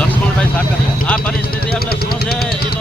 લક્ષ્મણભાઈ સાકરિયા. આ પરિસ્થિતિ એટલે શું છે, એ તો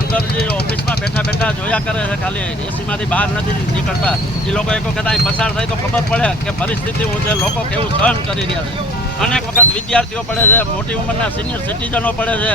અંદર જે ઓફિસમાં બેઠા બેઠા જોયા કરે છે, ખાલી એસીમાંથી બહાર નથી નીકળતા. એ લોકો એક વખત અહીં પસાર થાય તો ખબર પડે કે પરિસ્થિતિ શું છે, લોકો કેવું સહન કરી રહ્યા છે. અનેક વખત વિદ્યાર્થીઓ પડે છે, મોટી ઉંમરના સિનિયર સિટીઝનો પડે છે,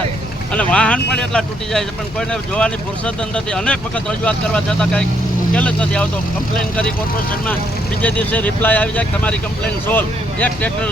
અને વાહન પણ એટલા તૂટી જાય છે, પણ કોઈને જોવાની ફુરસદ નથી. અનેક વખત રજૂઆત કરવા છતાં કંઈક ઉકેલ જ નથી આવતો. કમ્પ્લેન કરી કોર્પોરેશનમાં બીજે દિવસે રિપ્લાય આવી જાય તમારી કમ્પ્લેન સોલ્વ એક ટ્રેક્ટર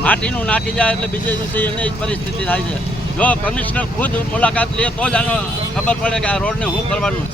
માટીનું નાખી જાય એટલે બીજે એની જ પરિસ્થિતિ થાય છે. જો કમિશનર ખુદ મુલાકાત લે તો જ આનો ખબર પડે કે આ રોડને શું કરવાનું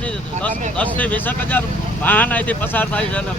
દસથી વીસેક હજાર વાહન અહીંથી પસાર થાય છે અને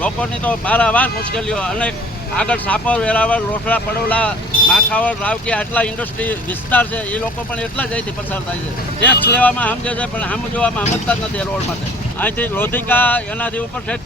લોકોની તો પારાવાર મુશ્કેલીઓ. અનેક આગળ સાપર, વેરાવળ લોઠડા પડોલા, માખાવળ, રાવકી, આટલા ઇન્ડસ્ટ્રી વિસ્તાર છે, એ લોકો પણ એટલા જ અહીંથી પસાર થાય છે. ટેક્સ લેવામાં સમજે છે, પણ સામે જોવામાં સમજતા જ નથી રોડ માટે. અહીંથી લોધિકા, એનાથી ઉપર ઠેક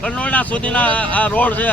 કન્નોળના સુધીના આ રોડ છે,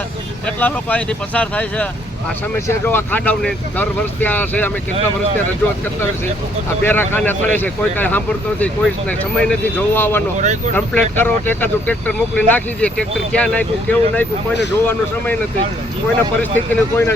એટલા લોકો અહીંથી પસાર થાય છે. આ સમસ્યા જો આ ખાડાઓની દર વર્ષથી આ છે, અમે કેટલા વર્ષથી આ રજૂઆત કરતા હોય છે. આ બેરા ખાને પડે છે, કોઈ કાંઈ સાંભળતો નથી, કોઈ સમય નથી જોવા આવવાનો. કમ્પ્લેટ કરો તો એકાદું ટ્રેક્ટર મોકલી નાખી દે, ટ્રેક્ટર ક્યાં નાખ્યું, કેવું નાખ્યું, કોઈને જોવાનો સમય નથી. કોઈને પરિસ્થિતિને કોઈને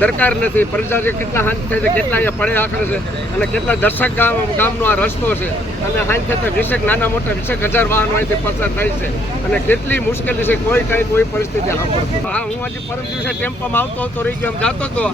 દરકાર નથી. પ્રજા જે કેટલા હાંત થાય છે, કેટલા અહીંયા પડે આખરે છે, અને કેટલા દર્શક ગામ, ગામનો આ રસ્તો છે. અને હાંત થતા વીસેક નાના મોટા વીસેક હજાર વાહનો અહીંથી પસાર થાય છે. અને કેટલી મુશ્કેલી છે, કોઈ કાંઈ કોઈ પરિસ્થિતિ સાંભળતું હા, હું આજે પરમ દિવસે ટેમ્પોમાં આવતો હતો રહી ગયો, આમ જતો હતો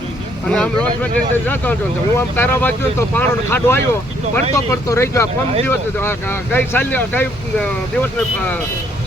અને આમ રોડ પર જતો હતો. હું આમ તારા બાજુ તો પાણો ખાડો આવ્યો. પડતો પડતો રહી ગયો. પમ દિવસ ગઈ સાલ ગઈ દિવસ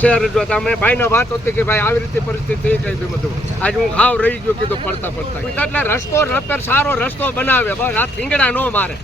શહેર રજૂઆત. અમે ભાઈને વાત હતી કે ભાઈ આવી રીતે પરિસ્થિતિ થઈ બી બધું. આજે હું ખાવ રહી ગયો કીધું પડતા પડતા. એટલે રસ્તો રપેર સારો રસ્તો બનાવે. બસ આ થીંગડા ન મારે.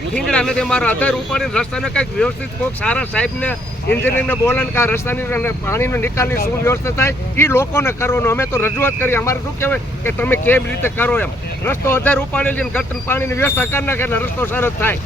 થીંગડા નથી. મારો આધાર ઉપાડીને રસ્તાને કંઈક વ્યવસ્થિત કોઈક સારા સાહેબને, એન્જિનિયરને બોલાને કે આ રસ્તાની અને પાણીનો નિકાલની શું વ્યવસ્થા થાય. એ લોકોને કરવાનું. અમે તો રજૂઆત કરી. અમારે શું કહેવાય કે તમે કેમ રીતે કરો એમ. રસ્તો આધાર ઉપાડી લઈને ગટર પાણીની વ્યવસ્થા કરી નાખે એટલે રસ્તો સરસ થાય.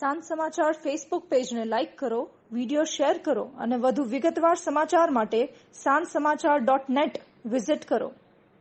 સાંજ સમાચાર ફેસબુક પેજને લાઇક કરો વીડિયો શેર કરો અને વધુ વિગતવાર સમાચાર માટે સાંજ સમાચાર ડોટ નેટ વિઝિટ કરો.